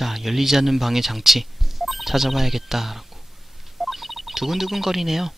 자, 열리지 않는 방의 장치 찾아봐야겠다라고. 두근두근거리네요.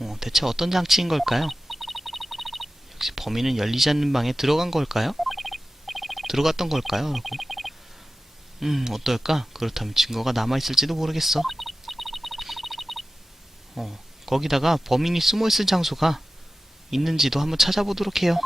어, 대체 어떤 장치인 걸까요? 역시 범인은 열리지 않는 방에 들어간 걸까요? 들어갔던 걸까요? 라고. 음, 어떨까? 그렇다면 증거가 남아있을지도 모르겠어. 어, 거기다가 범인이 숨어있을 장소가 있는지도 한번 찾아보도록 해요.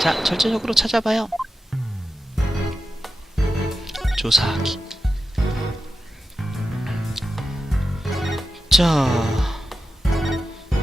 자, 절제적으로 찾아봐요. 조사하기. 자,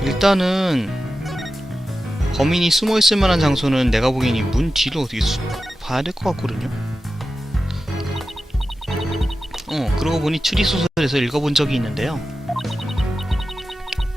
일단은 범인이 숨어 있을 만한 장소는 내가 보기엔 이문 뒤로 어떻게 수, 봐야 될 것 같거든요. 어, 그러고 보니 추리 소설에서 읽어본 적이 있는데요.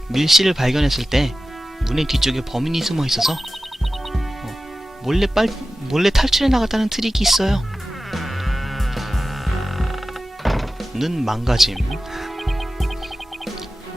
밀실을 발견했을 때 문의 뒤쪽에 범인이 숨어 있어서 어, 몰래 빨 몰래 탈출해 나갔다는 트릭이 있어요. 는 망가짐.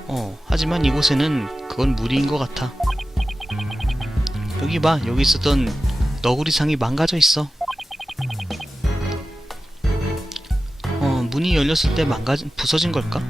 어, 하지만 이곳에는 그건 무리인 것 같아. 여기 봐, 여기 있었던 너구리상이 망가져 있어. 어, 문이 열렸을 때 망가 부서진 걸까?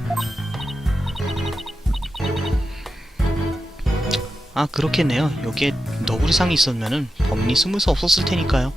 아, 그렇겠네요. 여기에 너구리상이 있었면은 범인이 숨을 수 없었을 테니까요.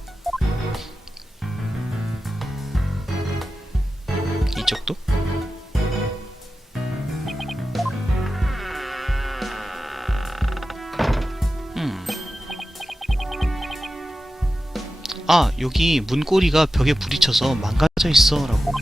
아, 여기 문고리가 벽에 부딪혀서 망가져 있어. 라고.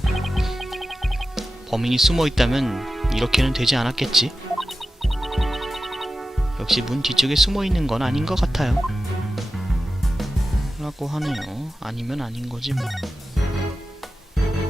범인이 숨어 있다면 이렇게는 되지 않았겠지. 역시 문 뒤쪽에 숨어 있는 건 아닌 것 같아요. 라고 하네요. 아니면 아닌 거지 뭐.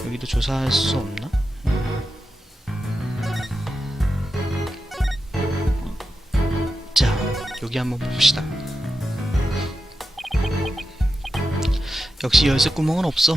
여기도 조사할 수 없나? 자, 여기 한번 봅시다. 역시 열쇠 구멍은 없어.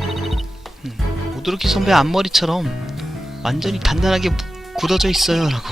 음, 오도르키 선배 앞머리처럼 완전히 단단하게 무- 굳어져 있어요. 라고.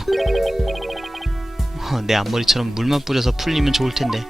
어, 내 앞머리처럼 물만 뿌려서 풀리면 좋을 텐데.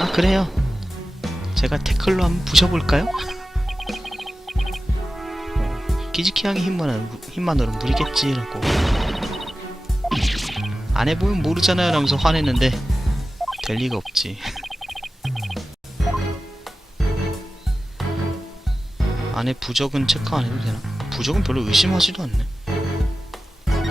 아, 그래요. 제가 태클로 한번 부셔볼까요? 어, 기지키양의 힘만, 힘만으로 무리겠지라고 안 해보면 모르잖아요 라면서 화냈는데 될 리가 없지 안에 부적은 체크 안 해도 되나? 부적은 별로 의심하지도 않네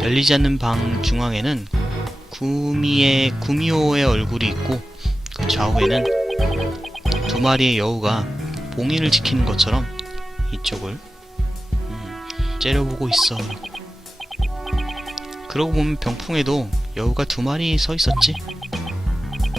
열리지 않는 방 중앙에는 구미의 구미호의 얼굴이 있고 그 좌우에는 두 마리의 여우가 봉인을 지키는 것처럼 이쪽을 음, 째려보고 있어. 그러고 보면 병풍에도 여우가 두 마리 서 있었지.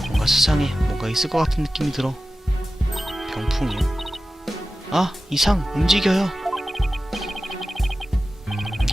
뭔가 수상해. 뭔가 있을 것 같은 느낌이 들어. 병풍이요. 아 이상 움직여요.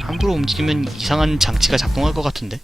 함부로 움직이면 이상한 장치가 작동할 것 같은데.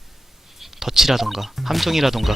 덫이라던가 함정이라던가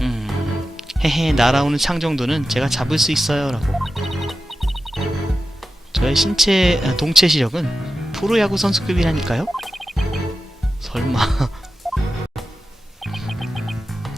음 헤헤 날아오는 창 정도는 제가 잡을 수 있어요 라고 저의 신체 아, 동체 시력은 프로야구 선수급이라니까요 설마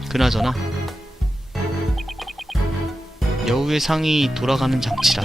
그나저나 여우의 상이 돌아가는 장치라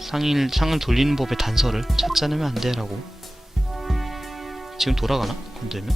상을, 상을 돌리는 법의 단서를 찾지 않으면 안 돼라고 지금 돌아가나? 건들면?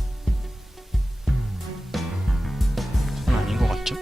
그건 아닌 것 같죠?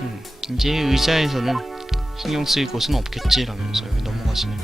음, 이제 의자에서는 신경 쓰일 곳은 없겠지라면서 여기 넘어가시네.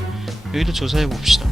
여기도 조사해 봅시다.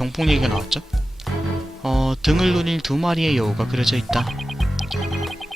병풍 얘기가 나왔죠? 어, 등을 누릴 두 마리의 여우가 그려져 있다.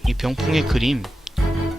이 병풍의 그림,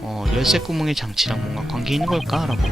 어, 열쇠 구멍의 장치랑 뭔가 관계 있는 걸까? 라고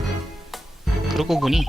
그러고 보니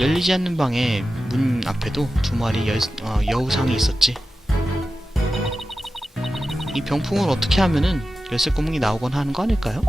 열리지 않는 방에 문 앞에도 두 마리 여, 어, 여우상이 있었지. 이 병풍을 어떻게 하면은 열쇠 구멍이 나오곤 하는 거 아닐까요?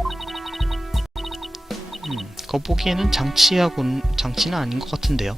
음, 겉보기에는 장치하고는 장치는 아닌 것 같은데요.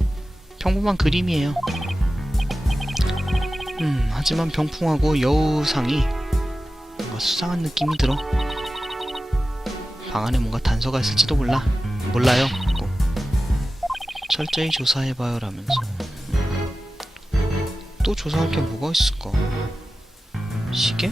평범한 그림이에요. 음, 하지만 병풍하고 여우상이 뭔가 수상한 느낌이 들어. 방 안에 뭔가 단서가 있을지도 몰라. 몰라요. 고 철저히 조사해봐요 라면서 또 조사할 게 뭐가 있을까 시계?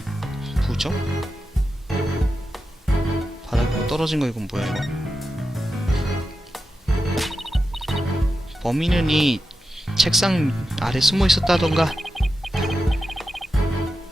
부적? 바닥에 뭐 떨어진 거 이건 뭐야 이거 범인은 이 책상 아래 숨어 있었다던가.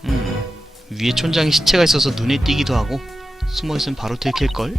음 위에 촌장에 시체가 있어서 눈에 띄기도 하고 숨어 있으면 바로 들킬걸?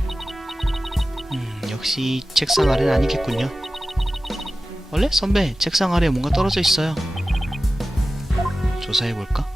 음 역시 책상 아래는 아니겠군요. 원래 선배 책상 아래에 뭔가 떨어져 있어요. 조사해볼까?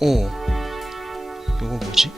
오 요거 뭐지?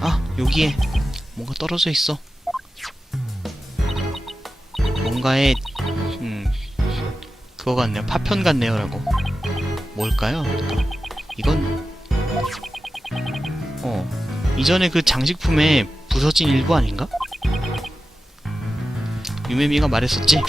아 여기에 떨어져 있어 뭔가의 음 그거 같네요 파편 같네요라고 뭘까요? 이건 어 이전에 그 장식품에 부서진 일부 아닌가? 유메미가 말했었지?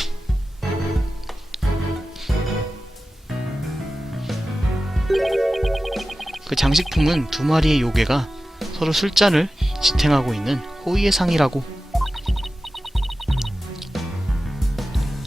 그 장식품은 두 마리의 요괴가 서로 술잔을 지탱하고 있는 호의의 상이라고.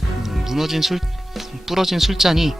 음, 무너진 술, 부러진 술잔이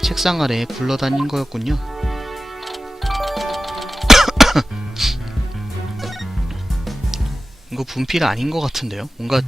책상 아래에 굴러다닌 거였군요. 이거 분필 아닌 것 같은데요? 뭔가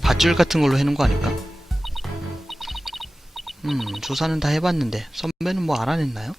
밧줄 같은 걸로 해놓은 거 아닐까? 음, 조사는 다 해봤는데 선배는 뭐 알아냈나요?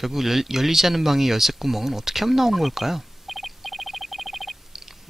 결국 열, 열리지 않는 방의 열쇠 구멍은 어떻게 하면 나온 걸까요?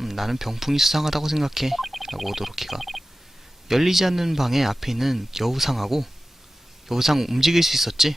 음, 나는 병풍이 수상하다고 생각해. 라고 오도로키가. 열리지 않는 방의 앞에 있는 여우상하고 여우상 움직일 수 있었지?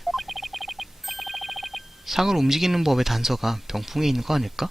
상을 움직이는 법의 단서가 병풍에 있는 거 아닐까?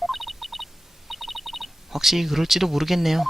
확실히 그럴지도 모르겠네요.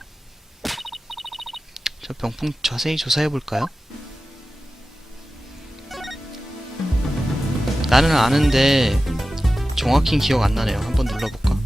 저 병풍 자세히 조사해 볼까요? 나는 아는데 정확히 기억 안 나네요. 한번 눌러볼까?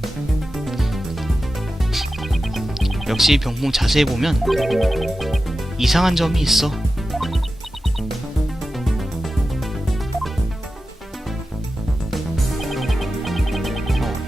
역시 병풍 자세히 보면 이상한 점이 있어. 어,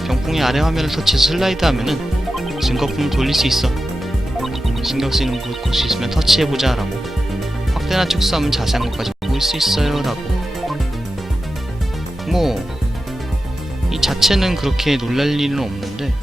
병풍의 아래 화면을 터치해서 슬라이드 하면은 증거품을 돌릴 수 있어. 신경 쓰이는 곳이 있으면 터치해보자 라고. 확대나 축소하면 자세한 것까지 보일 수 있어요 라고. 뭐 이 자체는 그렇게 놀랄 일은 없는데.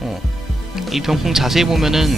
어, 이 병풍 자세히 보면은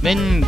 맨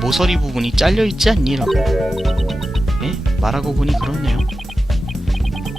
모서리 부분이 잘려 있지 않니 라고. 예? 말하고 보니 그렇네요.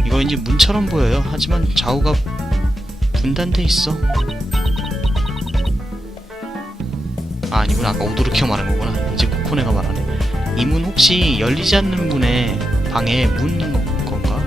이거 왠지 문처럼 보여요. 하지만 좌우가 분단돼 있어. 아 아니구나. 아까 오도르키가 말한 거구나. 이제 코코네가 말하네 이 문 혹시 열리지 않는 문에 방에 문 건가?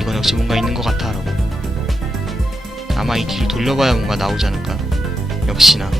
이건 역시 뭔가 있는 것 같아 라고. 아마 이 길을 돌려봐야 뭔가 나오지 않을까? 역시나.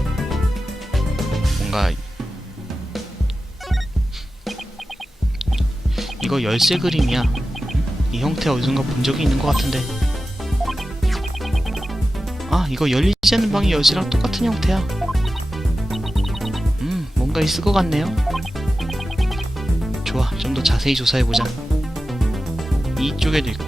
뭔가 이거 열쇠 그림이야. 이 형태 어디선가 본 적이 있는 것 같은데. 아 이거 열리지 않는 방의 열쇠랑 똑같은 형태야. 음 뭔가 있을 것 같네요 좋아 좀 더 자세히 조사해보자 이쪽에도 있고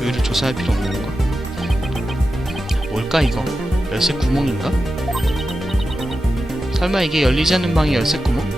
여기를 조사할 필요 없는 건가? 뭘까 이거? 열쇠 구멍인가? 설마 이게 열리지 않는 방의 열쇠 구멍?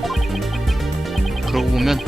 그러고 보면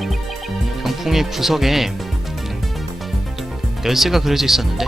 병풍의 구석에 음, 열쇠가 그려져 있었는데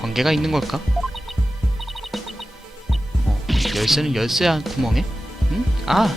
관계가 있는 걸까? 어, 열쇠는 열쇠 구멍에? 응? 아!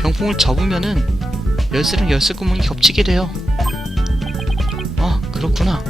병풍을 접으면은 열쇠랑 열쇠 구멍이 겹치게 돼요. 아, 그렇구나.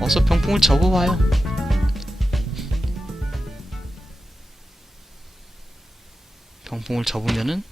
어서 병풍을 접어봐요. 병풍을 접으면은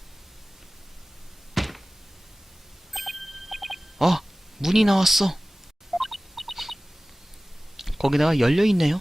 아, 문이 나왔어. 거기다가 열려 있네요.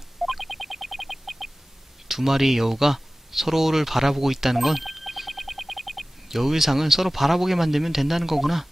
두 마리의 여우가 서로를 바라보고 있다는 건 여우의상은 서로 바라보게 만들면 된다는 거구나.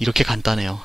이렇게 간단해요.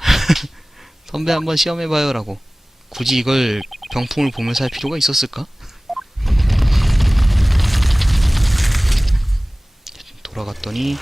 선배 한번 시험해봐요 라고. 굳이 이걸 병풍을 보면서 할 필요가 있었을까? 돌아갔더니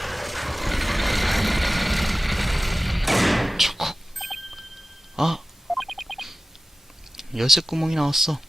열쇠 구멍이 나왔어.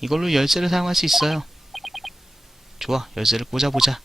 이걸로 열쇠를 사용할 수 있어요. 좋아 열쇠를 꽂아보자.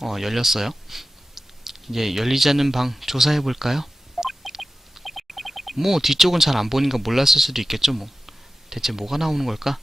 어 열렸어요. 이제 열리지 않는 방 조사해 볼까요? 뭐 뒤쪽은 잘 안 보니까 몰랐을 수도 있겠죠 뭐. 대체 뭐가 나오는 걸까?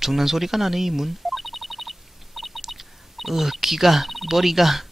엄청난 소리가 나네 이 문. 으 귀가 머리가.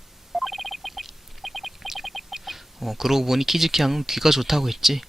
어 그러고 보니 키즈키 양은 귀가 좋다고 했지.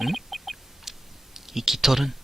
응? 이 깃털은?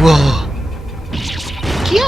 우와. 끼야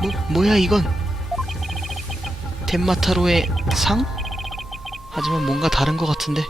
뭐, 뭐야 이건 템마타로의 상? 하지만 뭔가 다른 것 같은데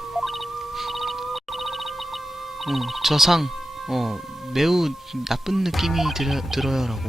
어, 저 상, 어, 매우 나쁜 느낌이 들어, 들어요 라고.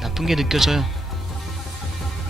나쁜 게 느껴져요.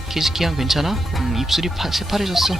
키즈키양 괜찮아? 음, 입술이 파, 새파래졌어.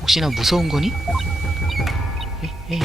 혹시나 무서운 거니? 에, 에, 에?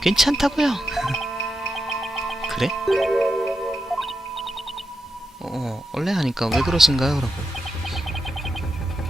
괜찮다고요. 그래? 어, 원래 하니까 왜 그러신가요? 라고.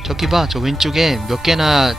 저기 봐, 저 왼쪽에 몇 개나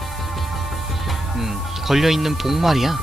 음, 걸려있는 복 말이야.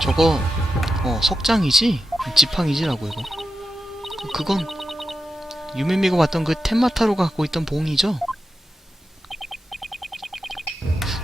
저거, 어, 석장이지? 지팡이지라고, 이거. 그- 그건, 유미미가 봤던 그 텐마타로가 갖고 있던 봉이죠?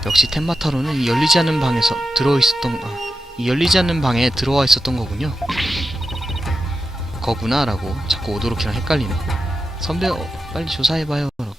역시 텐마타로는 이 열리지 않는 방에서 들어있었던, 아, 이 열리지 않는 방에 들어와 있었던 거군요. 거구나, 라고. 자꾸 오도로키랑 헷갈리네. 선배, 어, 빨리 조사해봐요, 라고.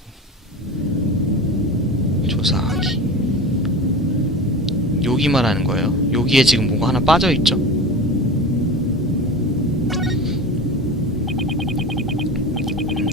조사하기. 여기 말하는 거예요. 여기에 지금 뭐가 하나 빠져 있죠. 음,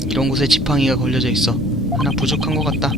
이런 곳에 지팡이가 걸려져 있어. 하나 부족한 것 같다.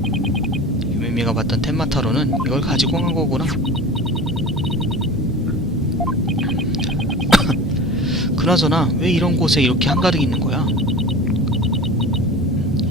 유미미가 봤던 텐마타로는 이걸 가지고 간 거구나. 그나저나 왜 이런 곳에 이렇게 한가득 있는 거야?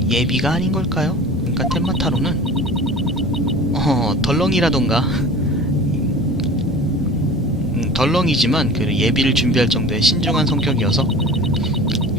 예비가 아닌 걸까요? 그러니까 텐마타로는 어, 덜렁이라던가 음, 덜렁이지만 그 예비를 준비할 정도의 신중한 성격이어서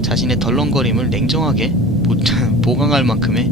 자신의 덜렁거림을 냉정하게 보, 보강할 만큼의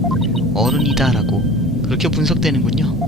어른이다라고 그렇게 분석되는군요.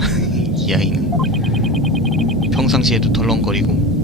이 아이는 평상시에도 덜렁거리고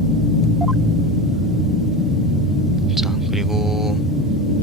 자 그리고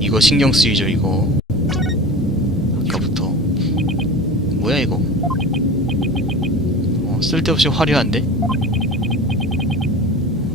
이거 신경 쓰이죠 이거 아까부터 뭐야 이거? 어, 쓸데없이 화려한데?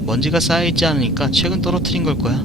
먼지가 쌓여있지 않으니까 최근 떨어뜨린 걸 거야.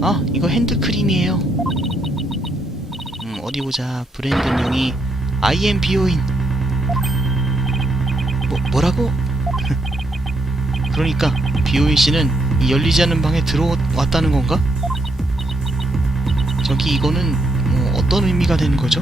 아, 이거 핸드크림이에요. 음, 어디 보자. 브랜든용이 IM 비오인. 뭐, 뭐라고? 그러니까 비오인 씨는 이 열리지 않는 방에 들어왔다는 건가? 저기 이거는 뭐 어떤 의미가 되는 거죠?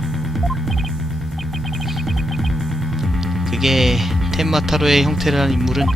그게 텐마타로의 형태를 한 인물은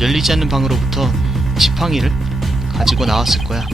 열리지 않는 방으로부터 지팡이를 가지고 나왔을 거야.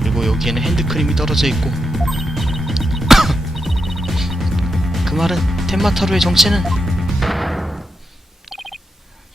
그리고 여기에는 핸드크림이 떨어져 있고 그 말은 텐마타로의 정체는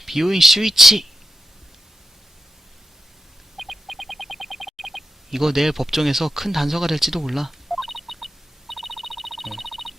비오인 슈이치 이거 내일 법정에서 큰 단서가 될지도 몰라. 어,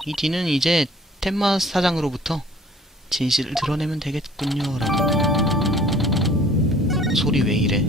이 뒤는 이제 텐마 사장으로부터 진실을 드러내면 되겠군요. 라고. 소리 왜 이래?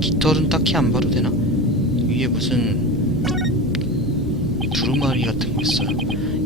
깃털은 딱히 안 봐도 되나? 위에 무슨 두루마리 같은 거 있어요.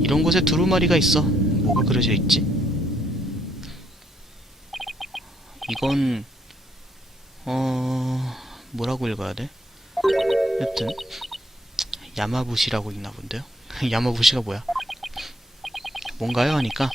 이런 곳에 두루마리가 있어. 뭐가 그려져 있지? 이건 어 뭐라고 읽어야 돼? 여튼 야마부시라고 읽나 본데요. 야마부시가 뭐야? 뭔가요? 하니까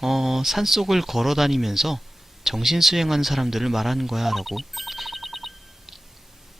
어, 산속을 걸어 다니면서 정신 수행하는 사람들을 말하는 거야 라고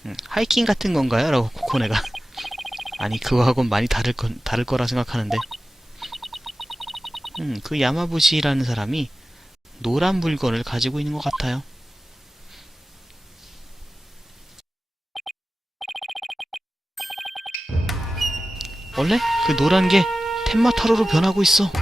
음, 하이킹 같은 건가요? 라고 코코네가 아니 그거하고는 많이 다를, 건, 다를 거라 생각하는데 음, 그 야마부시라는 사람이 노란 물건을 가지고 있는 것 같아요 원래 그 노란 게 텐마타로로 변하고 있어.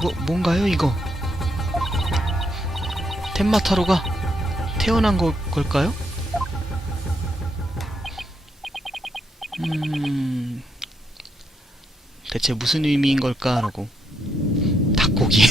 뭐, 뭔가요 이거? 텐마타로가 태어난 거, 걸까요? 음... 대체 무슨 의미인 걸까라고. 닭고기.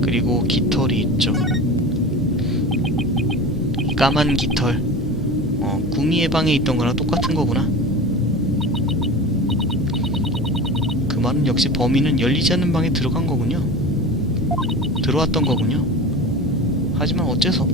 그리고 깃털이 있죠. 이 까만 깃털. 어, 구미의 방에 있던 거랑 똑같은 거구나. 그 말은 역시 범인은 열리지 않는 방에 들어간 거군요. 들어왔던 거군요. 하지만 어째서?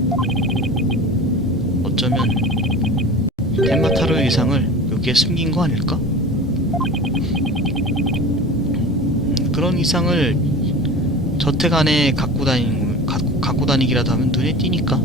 어쩌면 텐마타로의 의상을 여기에 숨긴 거 아닐까? 음, 그런 의상을 저택 안에 갖고 다니는 갖고, 갖고 다니기라도 하면 눈에 띄니까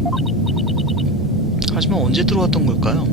하지만 언제 들어왔던 걸까요?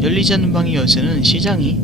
열리지 않는 방의 열쇠는 시장이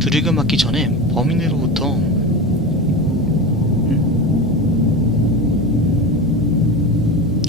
두들겨 맞기 전에 범인으로부터 음?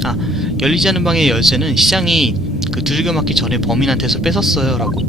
아 열리지 않는 방의 열쇠는 시장이 그 두들겨 맞기 전에 범인한테서 뺏었어요 라고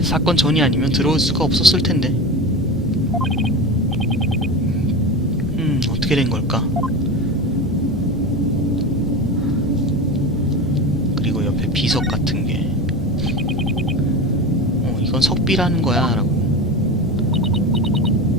사건 전이 아니면 들어올 수가 없었을 텐데 음 어떻게 된 걸까 옆에 비석 같은 게. 어, 이건 석비라는 거야 라고.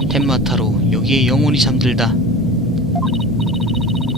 텐마타로 여기에 영혼이 잠들다.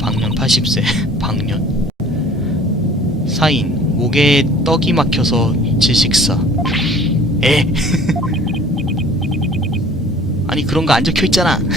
방년 80세 방년. 사인 목에 떡이 막혀서 질식사. 에? 아니 그런 거 안 적혀 있잖아.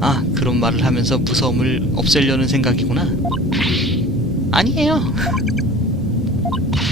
아 그런 말을 하면서 무서움을 없애려는 생각이구나 아니에요.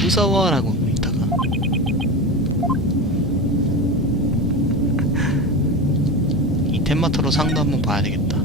무서워라고 있다가. 이 텐마토로 상도 한번 봐야 되겠다.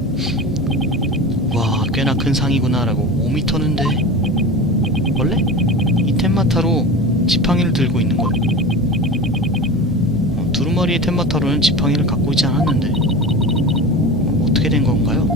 와 꽤나 큰 상이구나 라고. 5미터는데? 원래? 이 텐마타로 지팡이를 들고 있는 거야. 어, 두루마리의 텐마타로는 지팡이를 갖고 있지 않았는데. 어, 어떻게 된 건가요?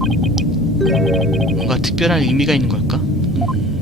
뭔가 특별한 의미가 있는 걸까? 음.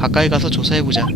가까이 가서 조사해보자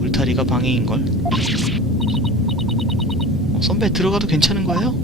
울타리가 방해인걸 어, 선배 들어가도 괜찮은 거예요?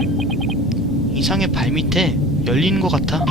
음? 이상의 발밑에 열리는 것 같아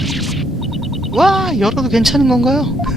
와 열어도 괜찮은 건가요?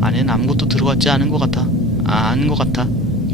안에는 아무것도 들어갔지 않은 것 같아 아, 않은 것 같아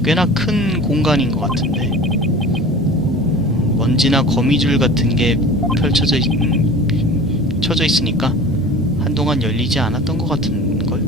꽤나 큰 공간인 것 같은데 먼지나 거미줄 같은 게 펼쳐져 있, 음, 쳐져 있으니까 한동안 열리지 않았던 것 같은걸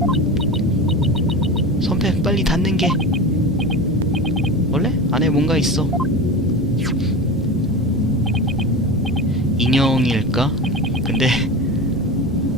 선배 빨리 닫는 게 원래 안에 뭔가 있어 인형일까? 근데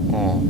어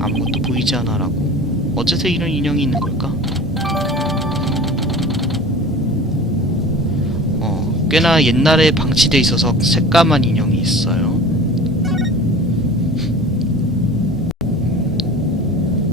아무것도 보이지 않아라고 어째서 이런 인형이 있는 걸까? 꽤나 옛날에 방치돼 있어서 새까만 인형이 있어요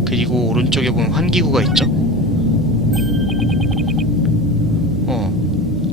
그리고 오른쪽에 보면 환기구가 있죠 어,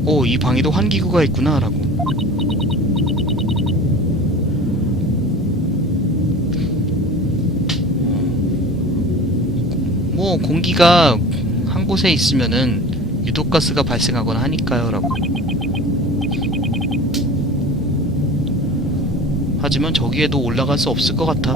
오, 이 방에도 환기구가 있구나, 라고. 뭐, 공기가 한 곳에 있으면은 유독가스가 발생하거나 하니까요, 라고. 하지만 저기에도 올라갈 수 없을 것 같아.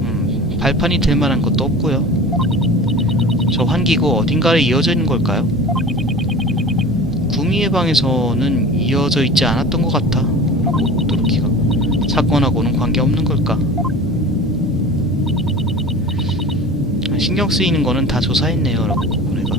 음, 발판이 될 만한 것도 없고요. 저 환기구 어딘가에 이어져 있는 걸까요? 구미의 방에서는 이어져 있지 않았던 것 같아. 도로키가 사건하고는 관계없는 걸까? 신경 쓰이는 거는 다 조사했네요. 라고 우리가.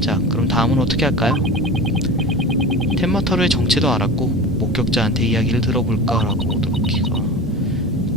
자, 그럼 다음은 어떻게 할까요? 텐마타로의 정체도 알았고 목격자한테 이야기를 들어볼까라고 도끼가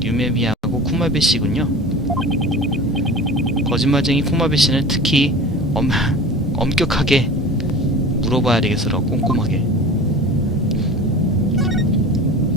유메미하고 쿠마베 씨군요. 거짓말쟁이 쿠마베 씨는 특히 엄, 엄격하게 물어봐야 되겠어라고 꼼꼼하게.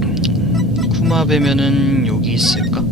음, 쿠마베면은 여기 있을까?